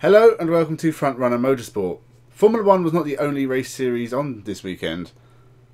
Hello and welcome to Front Runner Motorsport. Formula One was not the only race series on this weekend.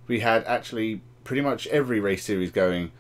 We had actually pretty much every race series going.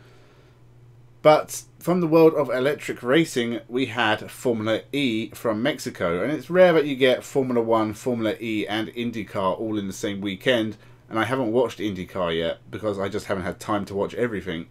But from the world of electric racing, we had Formula E from Mexico. And it's rare that you get Formula One, Formula E, and IndyCar all in the same weekend. And I haven't watched IndyCar yet because I just haven't had time to watch everything.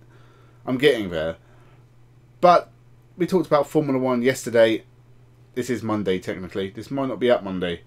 I'm getting there. But we talked about Formula One yesterday this is Monday technically. This might not be up Monday.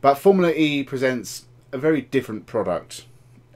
But Formula E presents a very different product.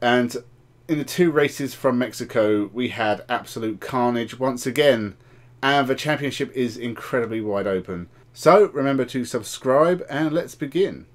And in the two races from Mexico, we had absolute carnage once again. And the championship is incredibly wide open. So remember to subscribe and let's begin.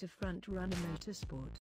To Front Runner Motorsport.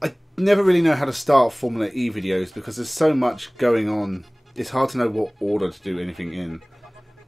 I never really know how to start Formula E videos because there's so much going on. It's hard to know what order to do anything in.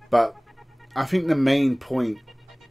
But I think the main point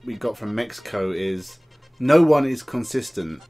we got from Mexico is no one is consistent.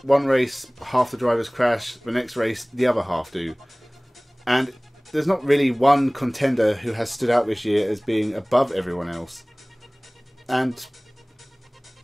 One race, half the drivers crash. The next race, the other half do. And there's not really one contender who has stood out this year as being above everyone else. And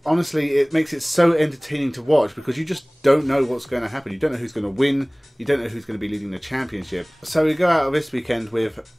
honestly, it makes it so entertaining to watch because you just don't know what's going to happen. You don't know who's going to win. You don't know who's going to be leading the championship. So we go out of this weekend with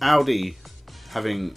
Audi having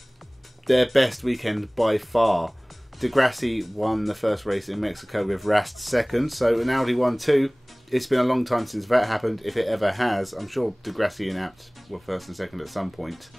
their best weekend by far. Di Grassi won the first race in Mexico with Rast second, so an Audi won two. It's been a long time since that happened, if it ever has. I'm sure Di Grassi and Abt were first and second at some point.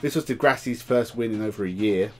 This was Di Grassi's first win in over a year,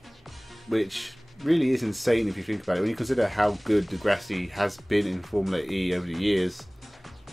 which really is insane if you think about it. When you consider how good Di Grassi has been in Formula E over the years,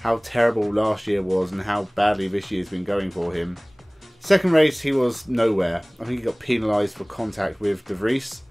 how terrible last year was, and how badly this year's been going for him. Second race, he was nowhere. I think he got penalised for contact with De Vries,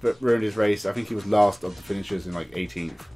but ruined his race. I think he was last of the finishers in like 18th.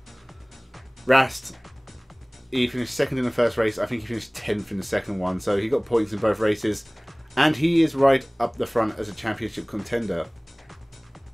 Rast, he finished second in the first race. I think he finished 10th in the second one, so he got points in both races. And he is right up the front as a championship contender.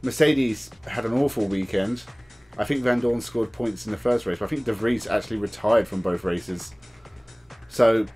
Mercedes had an awful weekend. I think Vandoorne scored points in the first race, but I think De Vries actually retired from both races. So,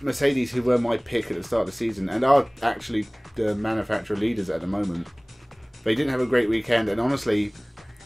Mercedes, who were my pick at the start of the season, and are actually the manufacturer leaders at the moment, they didn't have a great weekend, and honestly,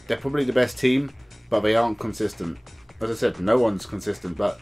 they're probably the best team, but they aren't consistent. As I said, no one's consistent, but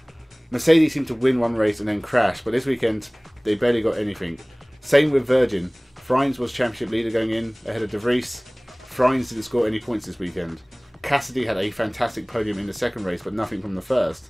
Mercedes seemed to win one race and then crash, but this weekend, they barely got anything. Same with Virgin. Frijns was championship leader going in ahead of De Vries. Frijns didn't score any points this weekend. Cassidy had a fantastic podium in the second race, but nothing from the first.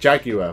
Jaguar,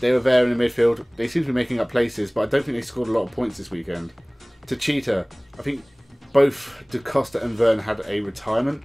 they were there in the midfield. They seem to be making up places, but I don't think they scored a lot of points this weekend. Techeetah, I think both Da Costa and Vergne had a retirement.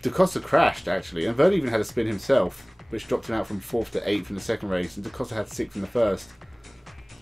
Da Costa crashed, actually, and Vergne even had a spin himself, which dropped him out from 4th to 8th in the second race, and Da Costa had 6th in the first.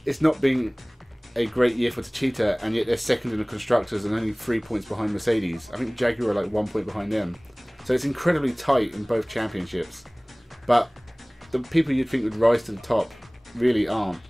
It's not being a great year for Techeetah, and yet they're second in the constructors and only three points behind Mercedes. I think Jaguar are like one point behind them. So it's incredibly tight in both championships. But the people you'd think would rise to the top really aren't.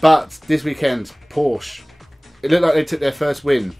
But this weekend, Porsche, it looked like they took their first win,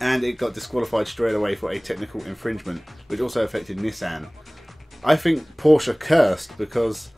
and it got disqualified straight away for a technical infringement, which also affected Nissan. I think Porsche are cursed because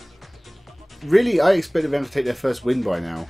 really I expected them to take their first win by now.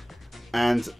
And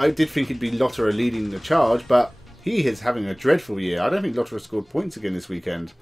I did think it'd be Lotterer leading the charge, but he is having a dreadful year. I don't think Lotterer scored points again this weekend.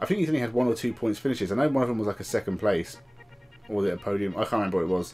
I think he's only had one or two points finishes. I know one of them was like a second place. Or was it a podium? I can't remember what it was.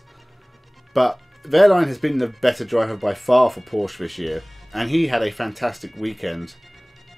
But Wehrlein has been the better driver by far for Porsche this year. And he had a fantastic weekend.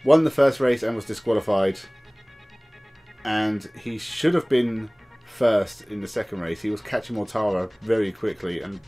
Won the first race and was disqualified. And he should have been first in the second race. He was catching Mortara very quickly and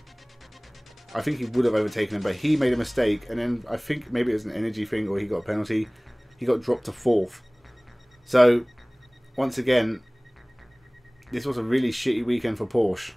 I think he would have overtaken him, but he made a mistake, and then I think maybe it was an energy thing or he got a penalty. He got dropped to fourth. So, once again, this was a really shitty weekend for Porsche.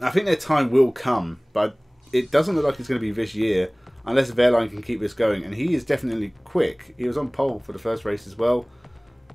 I think their time will come, but it doesn't look like it's going to be this year unless Wehrlein can keep this going. And he is definitely quick. He was on pole for the first race as well,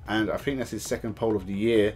and I think that's his second pole of the year.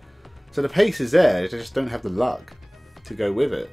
So the pace is there, they just don't have the luck. to go with it.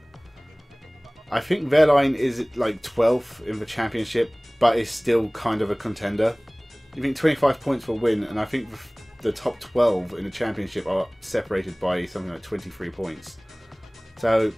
I think Wehrlein is like 12th in the championship, but is still kind of a contender. You think 25 points for win, and I think the top 12 in the championship are separated by something like 23 points. So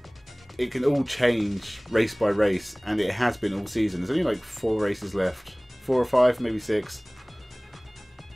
it can all change race by race, and it has been all season. There's only like four races left, four or five, maybe six.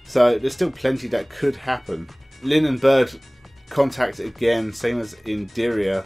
So there's still plenty that could happen. Lynn and Bird contact again, same as in Diriyah.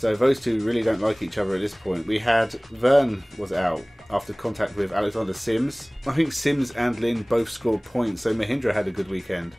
So those two really don't like each other at this point. We had Vergne was out after contact with Alexander Sims. I think Sims and Lynn both scored points, so Mahindra had a good weekend.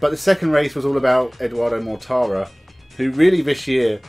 But the second race was all about Edoardo Mortara, who really this year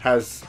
has.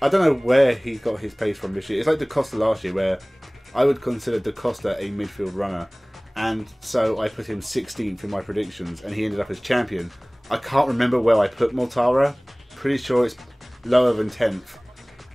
I don't know where he got his pace from this year. It's like Da Costa last year, where I would consider Da Costa a midfield runner, and so I put him 16th in my predictions, and he ended up as champion. I can't remember where I put Mortara. Pretty sure it's lower than 10th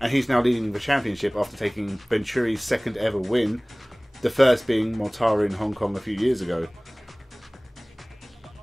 and he's now leading the championship after taking Venturi's second ever win, the first being Mortara in Hong Kong a few years ago.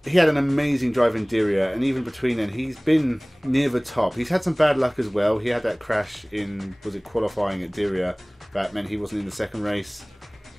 He had an amazing drive in Diriyah, and even between then, he's been near the top. He's had some bad luck as well. He had that crash in, was it qualifying at Diriyah? that meant he wasn't in the second race.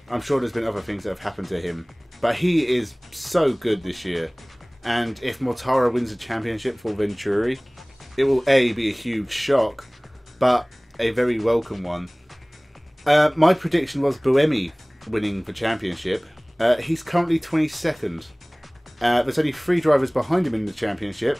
I'm sure there's been other things that have happened to him. But he is so good this year. And if Mortara wins the championship for Venturi, it will A, be a huge shock, but a very welcome one. Uh, my prediction was Buemi winning the championship. Uh, he's currently 22nd. Uh, there's only three drivers behind him in the championship.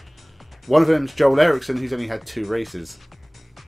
One of them is Joel Eriksson, who's only had two races.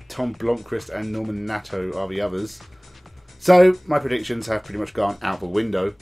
Tom Blomqvist and Norman Nato are the others. So my predictions have pretty much gone out the window.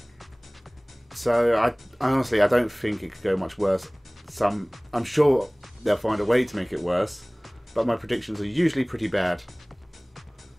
So I honestly I don't think it could go much worse. Some I'm sure they'll find a way to make it worse but my predictions are usually pretty bad.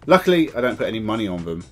Luckily, I don't put any money on them.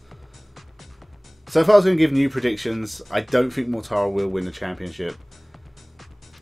So if I was going to give new predictions, I don't think Mortara will win the championship.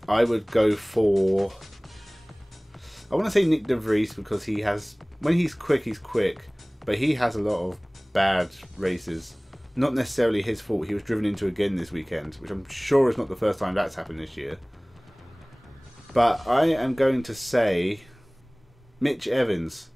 I would go for... I want to say Nyck de Vries because he has... When he's quick, he's quick. But he has a lot of bad races. Not necessarily his fault. He was driven into again this weekend, which I'm sure is not the first time that's happened this year. But I am going to say Mitch Evans,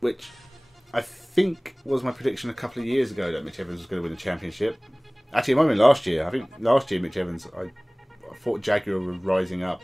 which I think was my prediction a couple of years ago that Mitch Evans was going to win the championship. Actually, it might have been last year. I think last year Mitch Evans, I, I thought Jaguar were rising up.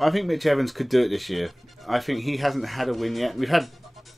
I think Mitch Evans could do it this year. I think he hasn't had a win yet. We've had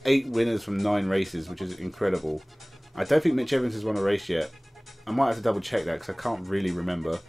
eight winners from nine races, which is incredible. I don't think Mitch Evans has won a race yet. I might have to double check that because I can't really remember.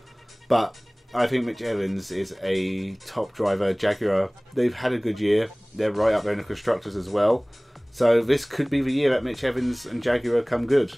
But I think Mitch Evans is a top driver. Jaguar, they've had a good year. They're right up there in the constructors as well. So this could be the year that Mitch Evans and Jaguar come good.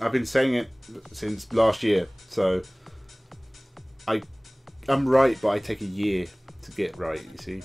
I've been saying it since last year. So I, I'm right, but I take a year to get right. You see.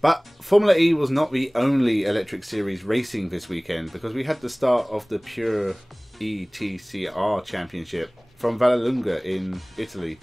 But Formula E was not the only electric series racing this weekend because we had the start of the Pure ETCR Championship from Vallelunga in Italy.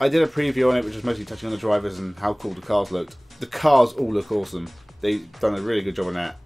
I did a preview on it, which was mostly touching on the drivers and how cool the cars looked. The cars all look awesome. They've done a really good job on that.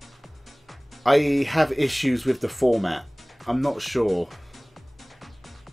I have issues with the format. I'm not sure.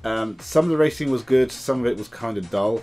Um, some of the racing was good, some of it was kind of dull.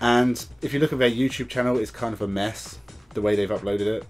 And if you look at their YouTube channel, it's kind of a mess, the way they've uploaded it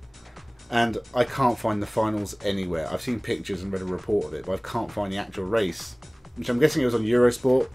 and I can't find the finals anywhere. I've seen pictures and read a report of it, but I can't find the actual race, which I'm guessing it was on Eurosport,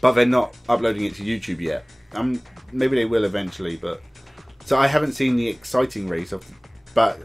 but they're not uploading it to YouTube yet. Um, maybe they will eventually, but so I haven't seen the exciting race of, but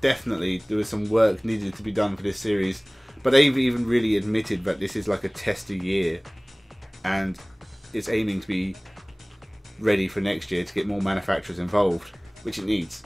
definitely there was some work needed to be done for this series. But they've even really admitted that this is like a tester year, and it's aiming to be ready for next year to get more manufacturers involved, which it needs.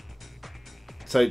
So,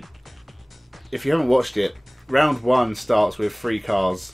if you haven't watched it, round one starts with three cars.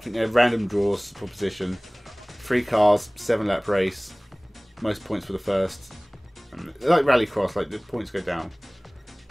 I think they're random draws for position. Three cars, seven lap race. Most points for the first. And like rallycross, like the points go down.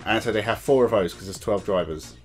And so they have four of those because there's 12 drivers.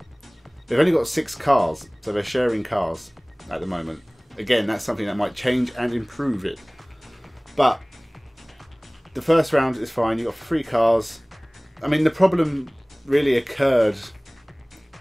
They've only got six cars, so they're sharing cars at the moment. Again, that's something that might change and improve it. But the first round is fine. You've got three cars. I mean, the problem really occurred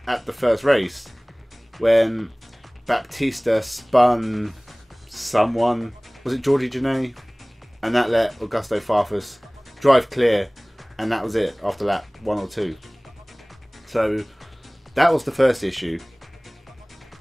at the first race when Baptista spun someone was it Jordi Gené? And that let Augusto Farfus drive clear, and that was it after lap one or two. So that was the first issue.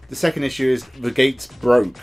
The second issue is the gates broke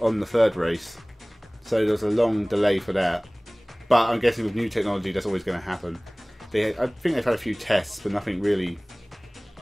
on the third race, so there was a long delay for that. But I'm guessing with new technology, that's always going to happen. They, I think they've had a few tests, but nothing really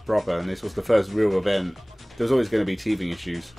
proper, and this was the first real event. There was always going to be teething issues.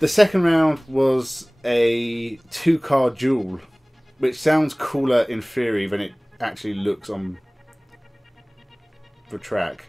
The second round was a two-car duel, which sounds cooler in theory than it actually looks on the track,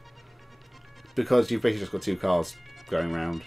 because you've basically just got two cars going around.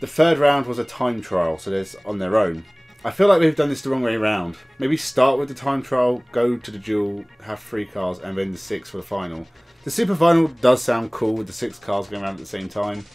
The third round was a time trial, so there's on their own. I feel like they've done this the wrong way around. Maybe start with the time trial, go to the duel, have three cars, and then the six for the final. The super final does sound cool with the six cars going around at the same time,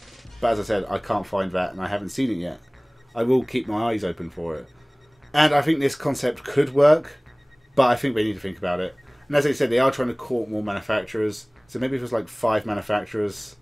but as I said, I can't find that and I haven't seen it yet. I will keep my eyes open for it. And I think this concept could work, but I think they need to think about it. And as I said, they are trying to court more manufacturers, so maybe if it was like five manufacturers,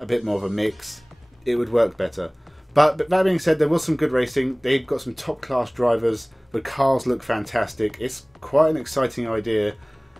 a bit more of a mix, it would work better. But, but that being said, there was some good racing. They've got some top class drivers. The cars look fantastic. It's quite an exciting idea,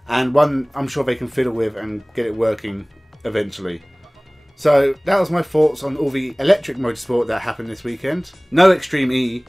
and one I'm sure they can fiddle with and get it working eventually. So that was my thoughts on all the electric motorsport that happened this weekend. No Extreme E,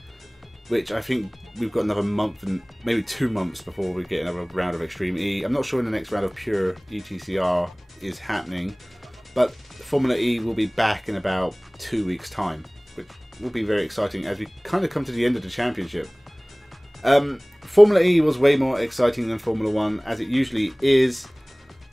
which I think we've got another month and maybe two months before we get another round of Extreme E. I'm not sure when the next round of pure ETCR is happening, but Formula E will be back in about two weeks' time, will be very exciting as we kind of come to the end of the championship. Um, Formula E was way more exciting than Formula One, as it usually is.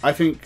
I think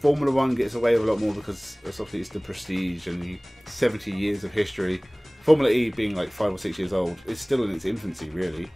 Formula One gets away with a lot more because it's obviously it's the prestige and the 70 years of history. Formula E being like five or six years old, it's still in its infancy, really,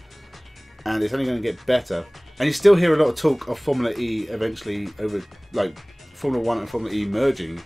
and it's only going to get better. And you still hear a lot of talk of Formula E eventually over like Formula One and Formula E merging.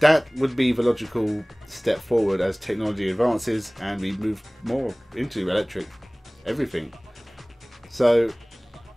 That would be the logical step forward as technology advances and we move more into electric everything. So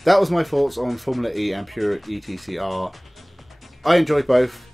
that was my thoughts on Formula E and Pure ETCR. I enjoyed both.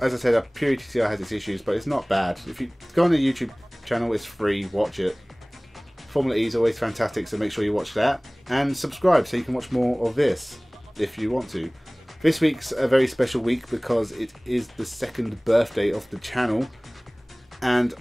As I said, uh, Pure ETCR has its issues, but it's not bad. If you go on the YouTube channel, it's free. Watch it. Formula E is always fantastic, so make sure you watch that and subscribe so you can watch more of this if you want to. This week's a very special week because it is the second birthday of the channel, and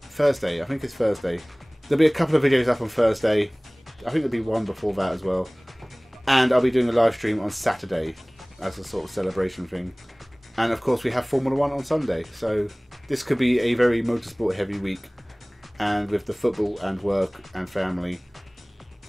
Thursday. I think it's Thursday. There'll be a couple of videos up on Thursday. I think there'll be one before that as well, and I'll be doing a live stream on Saturday as a sort of celebration thing. And of course, we have Formula One on Sunday, so this could be a very motorsport heavy week. And with the football and work and family,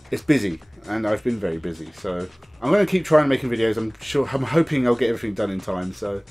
it's busy, and I've been very busy. So I'm going to keep trying making videos. I'm sure, I'm hoping I'll get everything done in time. So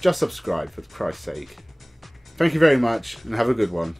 just subscribe for Christ's sake. Thank you very much, and have a good one.